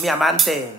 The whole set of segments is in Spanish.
mi amante.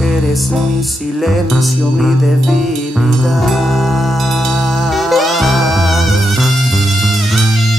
Eres mi silencio, mi debilidad.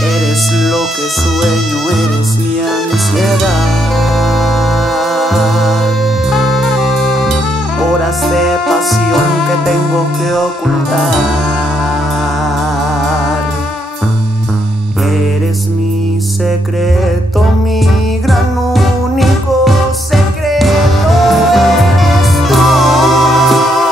Eres lo que sueño, eres mi ansiedad. de pasión que tengo que ocultar.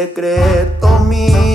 secreto mío.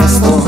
на стол